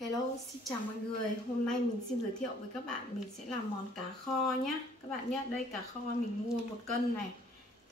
Hello, xin chào mọi người. Hôm nay mình xin giới thiệu với các bạn Mình sẽ làm món cá kho nhé Các bạn nhé, đây cá kho mình mua một cân này.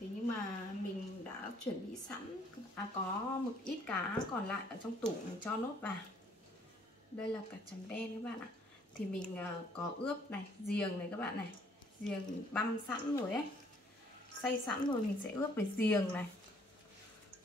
Thế nhưng mà mình đã chuẩn bị sẵn À có một ít cá còn lại ở trong tủ Mình cho nốt vào. Đây là cả chấm đen các bạn ạ. Thì mình à, có ướp này, giềng này các bạn này. Giềng băm sẵn rồi ấy. Xay sẵn rồi mình sẽ ướp với giềng này.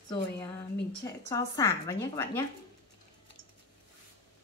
Rồi à, mình sẽ cho xả vào nhé các bạn nhé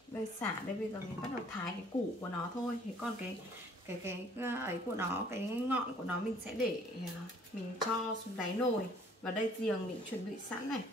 đây, xả đây, bây giờ mình bắt đầu thái cái củ của nó thôi. Thế còn cái cái cái ờ, ấy của nó, cái ngọn của nó mình sẽ để ờ, mình cho xuống đáy nồi. Và đây, giềng mình chuẩn bị sẵn này.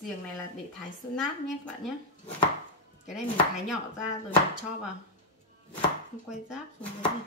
Giềng này là để thái sữa nát nhé, các bạn nhé. Cái này mình thái nhỏ ra rồi mình cho vào. Quay ráp xuống dưới này.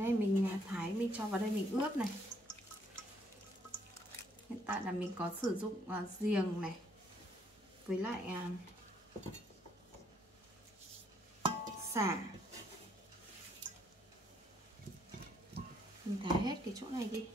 Đây này mình thái mình cho vào đây mình ướp này. Hiện tại là mình có sử dụng uh, giềng này. Với lại uh, xả. Mình thái hết cái chỗ này đi.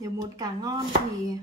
Nếu muốn cá ngon thì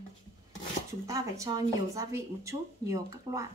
chúng ta phải cho nhiều gia vị một chút, nhiều các loại.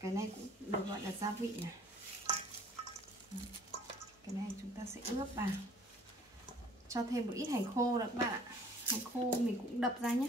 Cái này cũng được gọi là gia vị này. Cái này chúng ta sẽ ướp vào. Cho thêm một ít hành khô nữa các bạn ạ. Hành khô mình cũng đập ra nhé.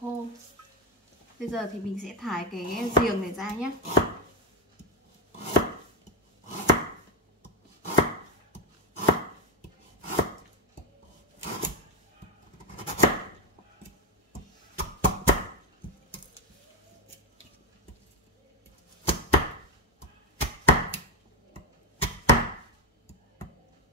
Khô. Bây giờ thì mình sẽ thải cái giềng này ra nhé.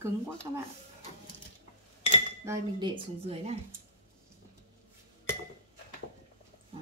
Cứng quá các bạn đây, mình để xuống dưới này Đó.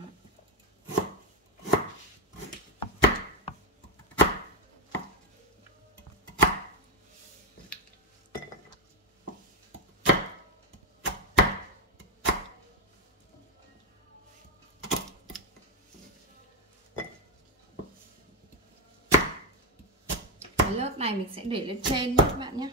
cái lớp này mình sẽ để lên trên nhé, các bạn nhé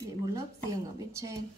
để một lớp giềng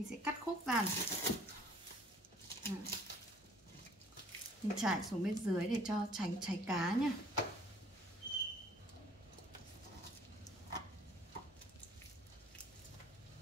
mình sẽ cắt khúc ra này. À. mình trải xuống bên dưới để cho tránh cháy cá nhá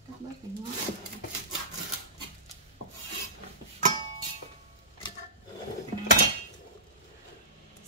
cắt bớt cái ngọn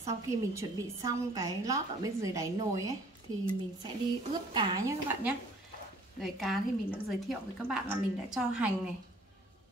sau khi mình chuẩn bị xong cái lót ở bên dưới đáy nồi ấy, thì mình sẽ đi ướp cá nhé các bạn nhé Đấy cá thì mình đã giới thiệu với các bạn là mình đã cho hành này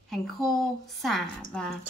Hành khô, xả và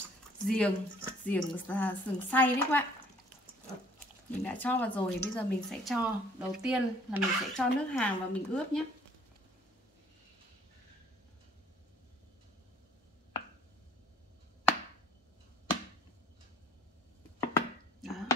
giềng Giềng sừng xay đấy các bạn. Mình đã cho vào rồi Bây giờ mình sẽ cho Đầu tiên là mình sẽ cho nước hàng và mình ướp nhé. Đó.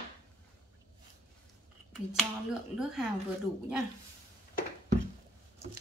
Mình cho lượng nước hàng vừa đủ nhá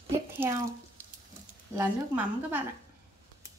tiếp theo là nước mắm các bạn ạ.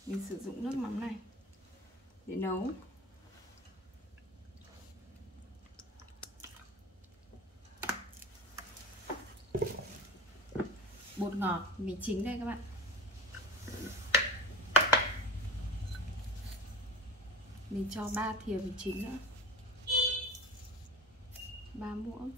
Mình sử dụng nước mắm này để nấu. Bột ngọt mình chính đây các bạn. Mình cho 3 thìa mì chính nữa. 3 muỗng.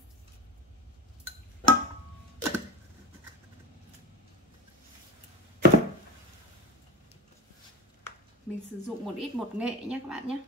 Mình sử dụng một ít bột nghệ nhé các bạn nhé.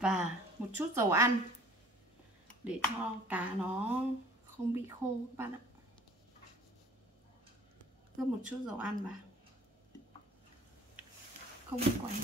Và một chút dầu ăn để cho cá nó không bị khô các bạn ạ. Cướp một chút dầu ăn vào. Không quay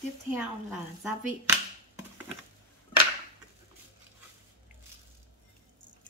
tiếp theo là gia vị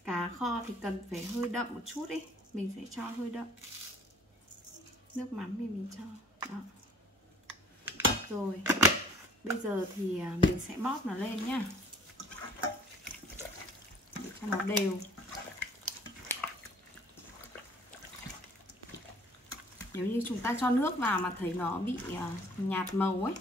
cá kho thì cần phải hơi đậm một chút đi mình sẽ cho hơi đậm. Nước mắm thì mình cho. Đó. Rồi. Bây giờ thì à, mình sẽ bóp nó lên nhá. Để cho nó đều. Nếu như chúng ta cho nước vào mà thấy nó bị à, nhạt màu ấy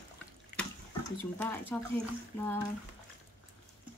thì chúng ta lại cho thêm uh,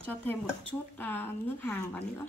cho thêm một chút uh, nước hàng vào nữa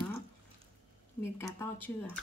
đó miếng cá to chưa à?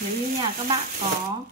nếu như nhà các bạn có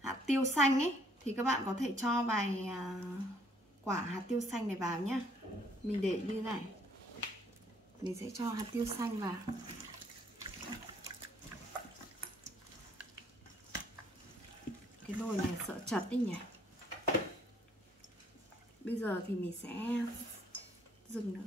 hạt tiêu xanh ấy thì các bạn có thể cho vài à, quả hạt tiêu xanh này vào nhá. Mình để như này. Mình sẽ cho hạt tiêu xanh vào. Cái nồi này sợ chật đấy nhỉ? Bây giờ thì mình sẽ dừng nữa.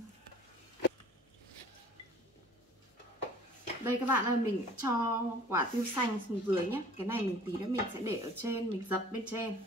Đây các bạn ơi mình cho quả tiêu xanh xuống dưới nhé. Cái này mình tí nữa mình sẽ để ở trên mình dập bên trên.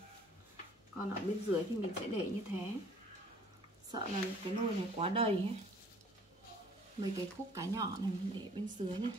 Còn ở bên dưới thì mình sẽ để như thế. Sợ là cái nồi này quá đầy ấy. Mấy cái khúc cá nhỏ này mình để bên dưới này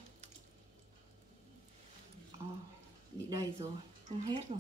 oh, ờ, bị đầy rồi không hết rồi.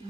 Đó.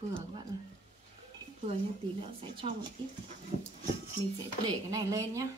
vừa các bạn ơi. Vừa như tí nữa sẽ cho một ít. Mình sẽ để cái này lên nhá.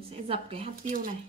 Mình sẽ dập cái hạt tiêu này.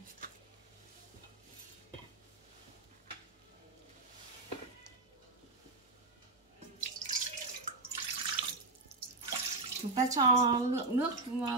Chúng ta cho lượng nước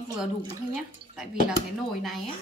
vừa đủ thôi nhé. Tại vì là cái nồi này ấy,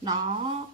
nó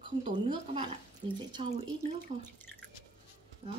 không tốn nước các bạn ạ. Mình sẽ cho một ít nước thôi. Đó.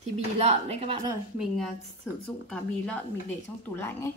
Thì bì lợn đấy các bạn ơi. Mình à, sử dụng cả bì lợn mình để trong tủ lạnh ấy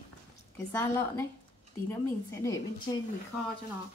cái da lợn ấy, tí nữa mình sẽ để bên trên mình kho cho nó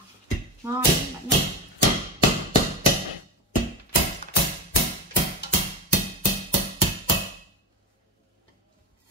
ngon các bạn nhé.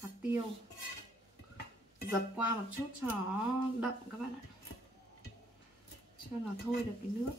Hạt tiêu. Dập qua một chút cho nó đậm các bạn ạ. Cho nó thôi được cái nước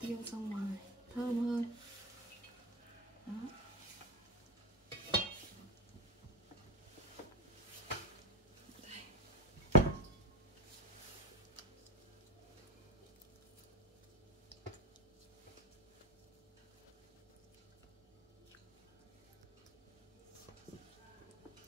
tiêu ra ngoài, thơm hơn. Đó.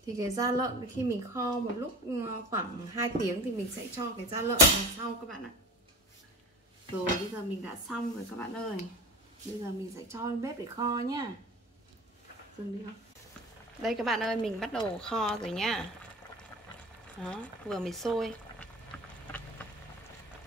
Thì cái da lợn khi mình kho một lúc ừ, khoảng 2 tiếng thì mình sẽ cho cái da lợn vào sau các bạn ạ. Rồi, bây giờ mình đã xong rồi các bạn ơi. Bây giờ mình sẽ cho lên bếp để kho nhá. Dừng đi không? Đây các bạn ơi, mình bắt đầu kho rồi nhá. Đó, vừa mới sôi.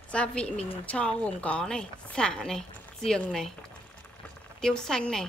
Gia vị mình cho gồm có này xả này, giềng này, tiêu xanh này,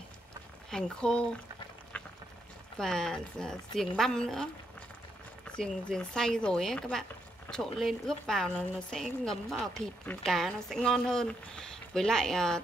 hành khô và ờ, giềng băm nữa. Giềng giềng xay rồi ấy các bạn. Trộn lên ướp vào nó nó sẽ ngấm vào thịt cá nó sẽ ngon hơn. Với lại à,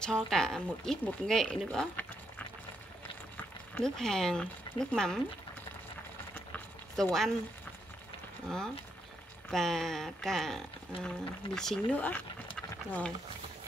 cho cả một ít bột nghệ nữa. Nước hàng nước mắm dầu ăn. Đó. Và cả à, mì chính nữa. Rồi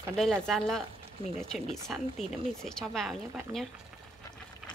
còn đây là da lợn mình đã chuẩn bị sẵn tí nữa mình sẽ cho vào nhé các bạn nhé.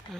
Đó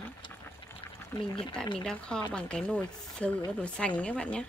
mình hiện tại mình đang kho bằng cái nồi sứ, nồi sành các bạn nhé.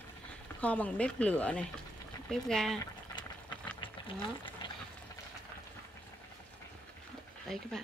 Kho bằng bếp lửa này, bếp ga. Đó. Đấy các bạn.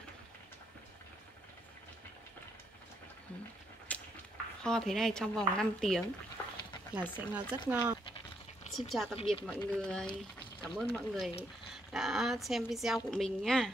Kho thế này trong vòng 5 tiếng là sẽ ngon, rất ngon. Xin chào tạm biệt mọi người. Cảm ơn mọi người đã xem video của mình nha.